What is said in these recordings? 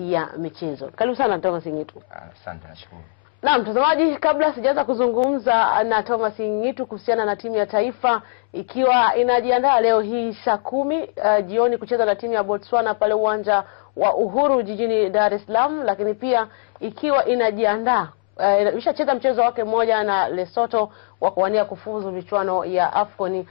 ya michezo. Karibu sana Thomas Ngitu. Asante, nashukuru. Na mtazamaji, kabla sijaanza kuzungumza na Thomas Ngitu kuhusiana na timu ya taifa ikiwa inajiandaa leo hii saa kumi uh, jioni kucheza na timu ya Botswana pale uwanja wa Uhuru jijini Dar es Salaam, lakini pia ikiwa inajiandaa uh, ishacheza mchezo wake mmoja na Lesotho wa kuwania kufuzu michuano ya AFCON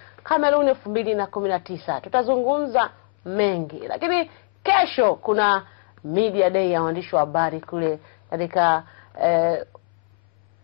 Cameroon elfu mbili na kumi na tisa. Tutazungumza mengi, lakini kesho kuna media day ya waandishi wa habari kule katika eh,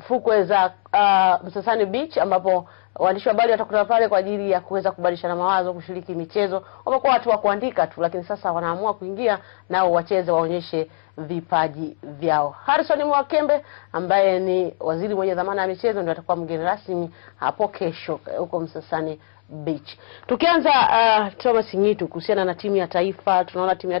fukwe za uh, Msasani Beach ambapo waandishi wa habari watakutana pale kwa ajili ya kuweza kubadilishana mawazo, kushiriki michezo. Wamekuwa watu wa kuandika tu, lakini sasa wanaamua kuingia nao wacheze, waonyeshe vipaji vyao. Harrison Mwakembe ambaye ni waziri mwenye dhamana ya michezo ndio atakuwa mgeni rasmi hapo kesho huko Msasani Beach. Tukianza uh, Thomas Ngitu, kuhusiana na timu ya taifa, tunaona timu ya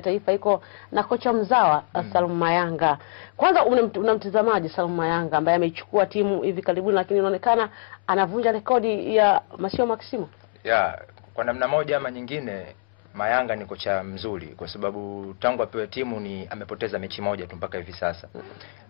taifa iko na kocha mzawa mm. Salum Mayanga. Kwanza unamtazamaje Salum Mayanga ambaye ameichukua timu hivi karibuni, lakini inaonekana anavunja rekodi ya Masio Maximo. Ya, kwa namna moja ama nyingine Mayanga ni kocha mzuri kwa sababu tangu apewe timu ni amepoteza mechi moja tu mpaka hivi sasa.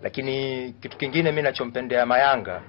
Lakini kitu kingine mimi nachompendea Mayanga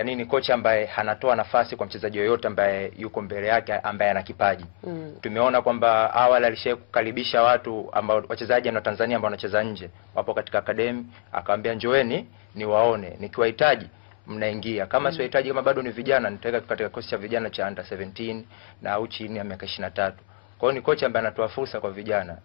yani ni kocha ambaye anatoa nafasi kwa mchezaji yoyote ambaye yuko mbele yake ambaye ana kipaji. Mm. Tumeona kwamba awali alishaye kukaribisha watu ambao wachezaji wa Tanzania ambao wanacheza nje wapo katika akademi, akamwambia njoeni niwaone, nikiwahitaji mnaingia kama mm. siwahitaji, kama bado ni vijana nitaweka katika kikosi cha vijana cha under 17 na au chini ya miaka 23. Kwa hiyo ni kocha ambaye anatoa fursa kwa vijana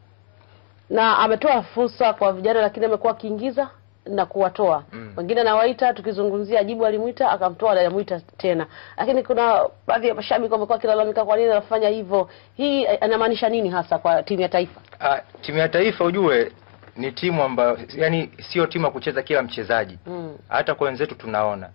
na ametoa fursa kwa vijana, lakini amekuwa akiingiza na kuwatoa mm. wengine anawaita. Tukizungumzia Ajibu alimwita akamtoa, alimwita tena, lakini kuna baadhi ya mashabiki wamekuwa kilalamika, kwa nini anafanya hivyo? Hii anamaanisha nini hasa kwa timu ya taifa? Ah, timu ya taifa ujue ni timu ambayo yani sio timu ya kucheza kila mchezaji mm. hata kwa wenzetu tunaona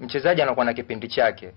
mchezaji anakuwa na kipindi chake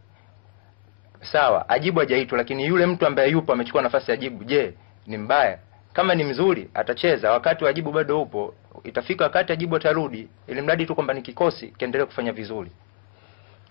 sawa. Ajibu hajaitwa, lakini yule mtu ambaye yupo amechukua nafasi ya Ajibu, je, ni mbaya? Kama ni mzuri atacheza, wakati wajibu Ajibu bado upo itafika wakati Ajibu atarudi, ili mradi tu kwamba ni kikosi kiendelee kufanya vizuri.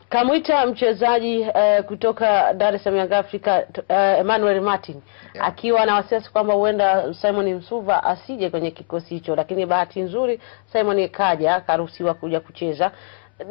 Kamwita mchezaji uh, kutoka Dar es Salaam Young Africa uh, Emmanuel Martin yeah, akiwa na wasiwasi kwamba huenda Simon Msuva asije kwenye kikosi hicho, lakini bahati nzuri Simon kaja akaruhusiwa kuja kucheza.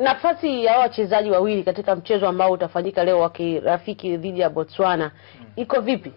Nafasi ya wachezaji wawili katika mchezo ambao utafanyika leo wa kirafiki dhidi ya Botswana hmm, iko vipi?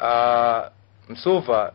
Uh, Msuva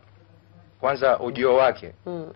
kwanza ujio wake mm.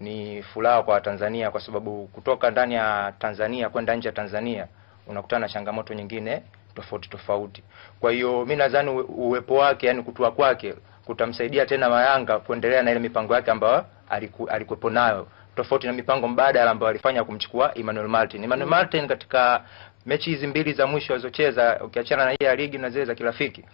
ni furaha kwa Tanzania kwa sababu kutoka ndani ya Tanzania kwenda nje ya Tanzania unakutana na changamoto nyingine tofauti tofauti. Kwa hiyo mi nadhani uwepo wake, yani kutua kwake kutamsaidia tena Mayanga kuendelea na ile mipango yake ambayo aliku, alikuwepo nayo tofauti na mipango mbadala ambayo alifanya kumchukua Emmanuel Martin. Emmanuel Martin katika mechi hizi mbili za mwisho alizocheza ukiachana na hii ya ligi na zile za kirafiki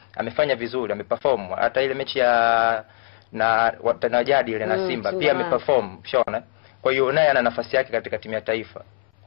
amefanya vizuri, ameperform. Hata ile mechi ya na watanajadi ile na mm, Simba pia ameperform, ushaona. Kwa hiyo naye ana nafasi yake katika timu ya taifa.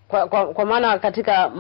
Kwa kwa, kwa maana katika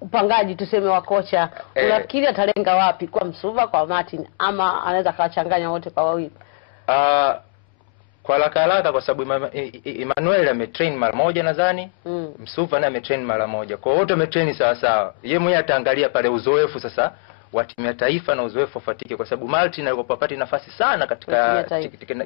upangaji tuseme wa kocha eh, unafikiri atalenga wapi, kwa Msuva, kwa Martin ama anaweza akawachanganya wote kwa wawili? Uh, kwa haraka haraka, kwa sababu Emmanuel ametrain mara moja nadhani mm. Msuva naye ametrain mara moja, kwa wote ametrain sawa sawa. Yeye mwenyewe ataangalia pale uzoefu sasa wa timu ya taifa na uzoefu wafatike, kwa sababu Martin alikuwa apati nafasi sana katika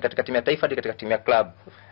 katika timu ya taifa hadi katika timu ya club,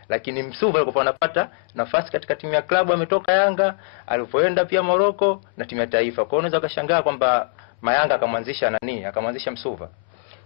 lakini Msuva alikuwa anapata nafasi katika timu ya club. Ametoka Yanga alipoenda pia Morocco na timu ya taifa. Kwa hiyo unaweza ukashangaa kwamba Mayanga akamwanzisha nani, akamwanzisha Msuva.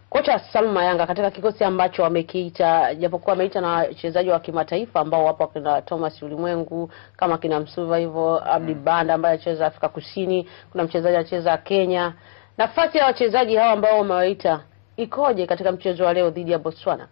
Kocha Salma Yanga katika kikosi ambacho amekiita, japokuwa ameita na wachezaji wa kimataifa ambao wapo kina Thomas Ulimwengu kama kina Msuva hivyo, Abdi Banda ambaye anacheza Afrika Kusini, kuna mchezaji anacheza Kenya nafasi ya wachezaji hawa ambao wamewaita ikoje katika mchezo wa leo dhidi ya Botswana?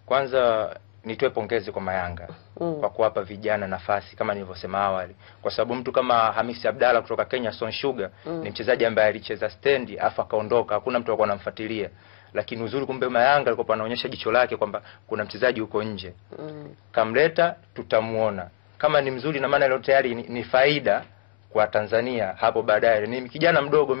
Kwanza nitoe pongezi kwa Mayanga mm. kwa kuwapa vijana nafasi kama nilivyosema awali, kwa sababu mtu kama Hamisi Abdalla kutoka Kenya Son Sugar mm. ni mchezaji ambaye alicheza stendi afu akaondoka, hakuna mtu alikuwa anamfuatilia, lakini uzuri, kumbe Mayanga alikuwa anaonyesha jicho lake kwamba kuna mchezaji huko nje mm. kamleta, tutamuona kama ni mzuri, na maana leo tayari ni, ni faida kwa Tanzania hapo baadaye. Ni kijana mdogo, mimi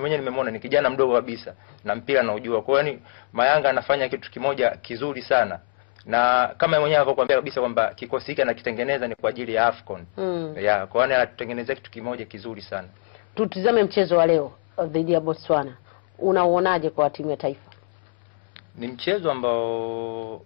mwenyewe nimemwona, ni kijana mdogo kabisa na mpira naujua. Kwa hiyo Mayanga anafanya kitu kimoja kizuri sana, na kama mwenyewe alivyokuambia kabisa kwamba kikosi hiki anakitengeneza ni kwa ajili ya Afcon mm. yeah, kwa hiyo anatutengenezea kitu kimoja kizuri sana. Tutizame mchezo wa leo dhidi ya Botswana, unauonaje kwa timu ya taifa? Ni mchezo ambao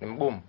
ni mgumu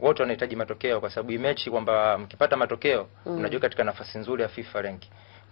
wote wanahitaji matokeo, kwa sababu imechi mechi kwamba mkipata matokeo Mm. unajua katika nafasi nzuri ya FIFA rank.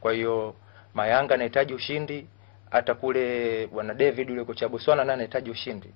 Kwa hiyo Mayanga anahitaji ushindi, hata kule bwana David yule kocha Botswana naye anahitaji ushindi.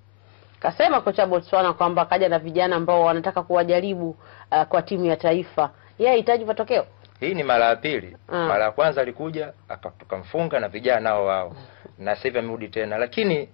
Kasema kocha Botswana kwamba kaja na vijana ambao wanataka kuwajaribu uh, kwa timu ya taifa. Yeye hahitaji matokeo. Hii ni mara ya pili. Uh. Mara ya kwanza alikuja akatukamfunga na vijana nao wao, na sasa hivi amerudi tena, lakini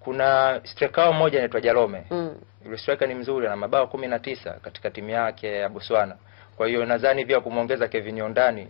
kuna striker mmoja anaitwa Jalome. Mm. Yule striker ni mzuri, ana mabao kumi na tisa katika timu yake ya Botswana. Kwa hiyo nadhani pia kumwongeza Kevin Ondani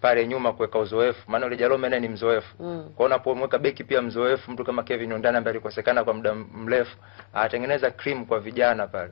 pale nyuma kuweka uzoefu, maana yule Jalome naye ni mzoefu. Mm. Kwa unapomweka beki pia mzoefu, mtu kama Kevin Ondana ambaye alikosekana kwa muda mrefu, atengeneza cream kwa vijana pale,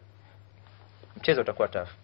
mchezo utakuwa tafu.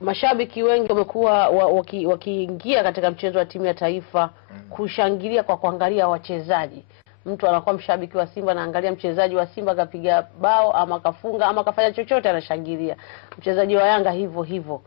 Mashabiki wengi wamekuwa wa- waki- wakiingia katika mchezo wa timu ya taifa mm. kushangilia kwa kuangalia wachezaji. Mtu anakuwa mshabiki wa Simba anaangalia mchezaji wa Simba akapiga bao ama akafunga ama akafanya chochote anashangilia. Mchezaji wa Yanga hivyo hivyo.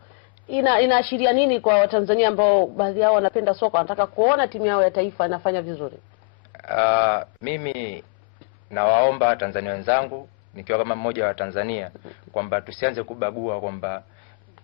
Ina inaashiria nini kwa Watanzania ambao baadhi yao wanapenda soka, wanataka kuona timu yao ya taifa inafanya vizuri? Uh, mimi nawaomba Tanzania wenzangu nikiwa kama mmoja wa Tanzania kwamba tusianze kubagua kwamba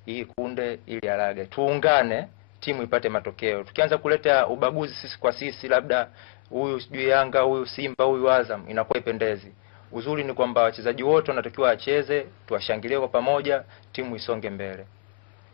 hii kunde ili alage, tuungane, timu ipate matokeo. Tukianza kuleta ubaguzi sisi kwa sisi, labda huyu sijui Yanga, huyu Simba, huyu Azam, inakuwa ipendezi. Uzuri ni kwamba wachezaji wote wanatakiwa wacheze, tuwashangilie kwa pamoja, timu isonge mbele.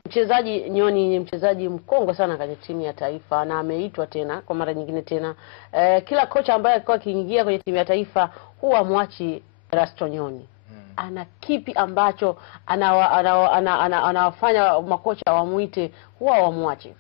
Mchezaji Nyoni ni mchezaji mkongwe sana kwenye timu ya taifa na ameitwa tena kwa mara nyingine tena. E, kila kocha ambaye alikuwa akiingia kwenye timu ya taifa huwa mwachi Erasto Nyoni. hmm. Ana kipi ambacho anawa- anawa- ana- ana- anawafanya makocha wamwite huwa wamwache?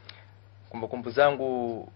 Kumbukumbu zangu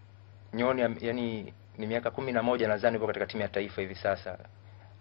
Nyoni, yani ni miaka kumi na moja nadhani yuko katika timu ya taifa hivi sasa,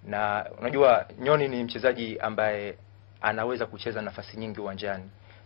na unajua Nyoni ni mchezaji ambaye anaweza kucheza nafasi nyingi uwanjani.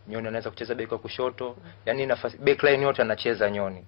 Nyoni anaweza kucheza beki wa kushoto, yani nafasi backline yote anacheza Nyoni,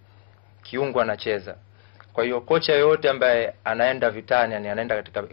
kiungo anacheza. Kwa hiyo kocha yoyote ambaye anaenda vitani, yani anaenda katika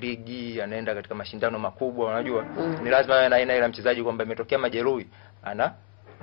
ligi, anaenda katika mashindano makubwa, unajua Mm. ni lazima awe na aina ile mchezaji kwamba imetokea majeruhi, ana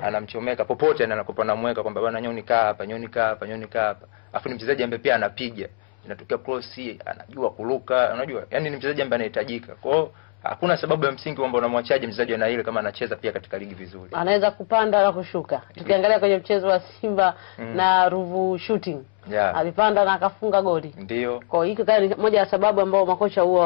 anamchomeka popote na anakupa namweka kwamba bwana Nyoni kaa hapa, Nyoni kaa hapa, Nyoni kaa hapa. afu ni mchezaji ambaye pia anapiga, inatokea cross, anajua kuruka, unajua yani ni mchezaji ambaye anahitajika. Kwa hiyo hakuna sababu ya msingi kwamba unamwachaje mchezaji na ile kama anacheza pia katika ligi vizuri. Anaweza kupanda na kushuka. Tukiangalia kwenye mchezo wa Simba Mm. na Ruvu Shooting Yeah. alipanda na akafunga goli. Ndio. Kwa hiyo hiki ni moja ya sababu ambao makocha huwa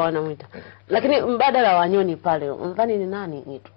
wanamwita. Lakini mbadala wa Nyoni pale, unadhani ni nani itu?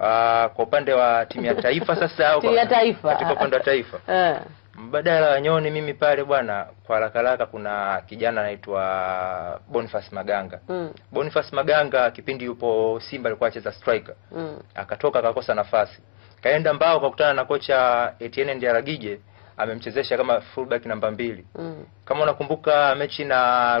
Ah, kwa upande wa timu ya taifa sasa au Timu ya taifa. Katika upande wa taifa. Mbadala wa Nyoni mimi pale bwana, kwa haraka haraka kuna kijana anaitwa Boniface Maganga. Mm. Boniface Maganga kipindi yupo Simba alikuwa acheza striker. Mm. Akatoka akakosa nafasi. Kaenda mbao kakutana na kocha Etienne Ndiaragije amemchezesha kama fullback namba mbili. Mm. Kama unakumbuka mechi na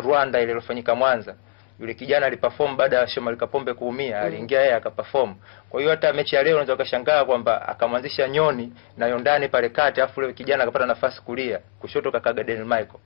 Rwanda ile iliyofanyika Mwanza, yule kijana aliperform baada ya Shomari Kapombe kuumia, mm. aliingia yeye akaperform. Kwa hiyo hata mechi ya leo unaweza ukashangaa kwamba akamwanzisha Nyoni na Yondani pale kati, afu yule kijana akapata nafasi kulia, kushoto kakaga Daniel Michael.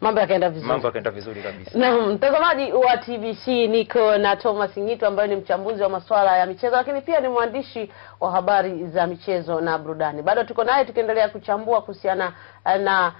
Mambo yakaenda vizuri. Mambo yakaenda vizuri kabisa. Na mtazamaji wa TBC niko na Thomas Ngito ambaye ni mchambuzi wa masuala ya michezo lakini pia ni mwandishi wa habari za michezo na burudani. Bado tuko naye tukiendelea kuchambua kuhusiana eh, na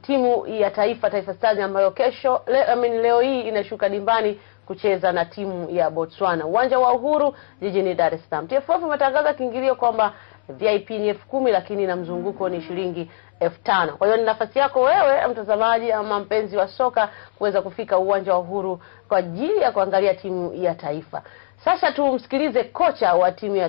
timu ya taifa Taifa Stars ambayo kesho le, I mean, leo hii inashuka dimbani kucheza na timu ya Botswana uwanja wa Uhuru jijini Dar es Salaam. TFF imetangaza kiingilio kwamba VIP ni elfu kumi lakini na mzunguko ni shilingi elfu tano. Kwa hiyo ni nafasi yako wewe mtazamaji ama mpenzi wa soka kuweza kufika uwanja wa Uhuru kwa ajili ya kuangalia timu ya taifa. Sasa tumsikilize kocha wa timu ya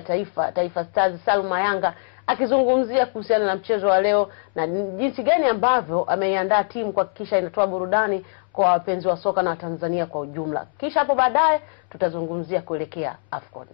taifa Taifa Stars Salma Yanga akizungumzia kuhusiana na mchezo wa leo na jinsi gani ambavyo ameiandaa timu kuhakikisha inatoa burudani kwa wapenzi wa soka na tanzania kwa ujumla. Kisha hapo baadaye tutazungumzia kuelekea AFCON.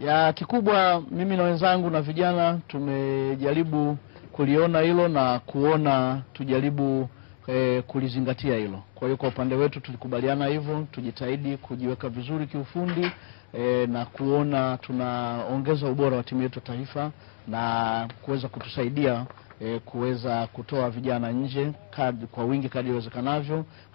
Ya kikubwa mimi na wenzangu na vijana tumejaribu kuliona hilo na kuona tujaribu eh, kulizingatia hilo. Kwa hiyo kwa upande wetu tulikubaliana hivyo, tujitahidi kujiweka vizuri kiufundi eh, na kuona tunaongeza ubora wa timu yetu ya taifa na kuweza kutusaidia e, kuweza kutoa vijana nje kad, kwa wingi kadri iwezekanavyo,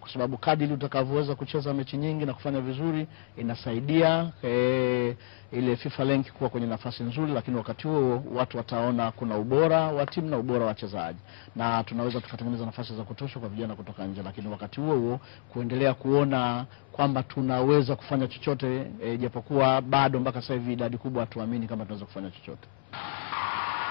kwa, sababu kadri utakavyoweza kucheza mechi nyingi na kufanya vizuri inasaidia e, ile FIFA rank kuwa kwenye nafasi nzuri, lakini wakati huo watu wataona kuna ubora wa timu na ubora wa wachezaji, na tunaweza tukatengeneza nafasi za kutosha kwa vijana kutoka nje, lakini wakati huo huo kuendelea kuona kwamba tunaweza kufanya chochote e, japokuwa bado mpaka sasa hivi idadi kubwa hatuamini kama tunaweza kufanya chochote.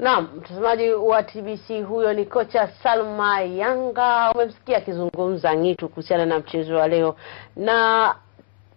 Naam, mtazamaji wa TBC, huyo ni kocha Salma Yanga. Umemsikia akizungumza Ng'itu kuhusiana na mchezo wa leo, na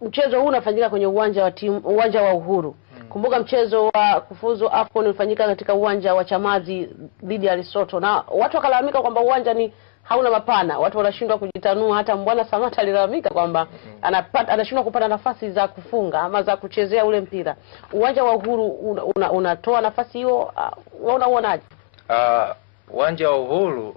mchezo huu unafanyika kwenye uwanja wa timu, uwanja wa Uhuru. Kumbuka mchezo wa kufuzu AFCON ulifanyika katika uwanja wa Chamazi dhidi ya Lesotho, na watu wakalalamika kwamba uwanja ni hauna mapana, watu wanashindwa kujitanua. Hata Mbwana Samata alilalamika kwamba anapata anashindwa kupata nafasi za kufunga ama za kuchezea ule mpira. Uwanja wa Uhuru una, una, unatoa nafasi hiyo, uh, waona uonaje? Ah, uwanja wa Uhuru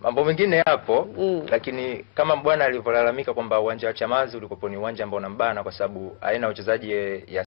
mambo mengine yapo Mm. lakini kama bwana alivyolalamika kwamba uwanja wa Chamazi ulikopo ni uwanja ambao unambana kwa sababu aina ya uchezaji ya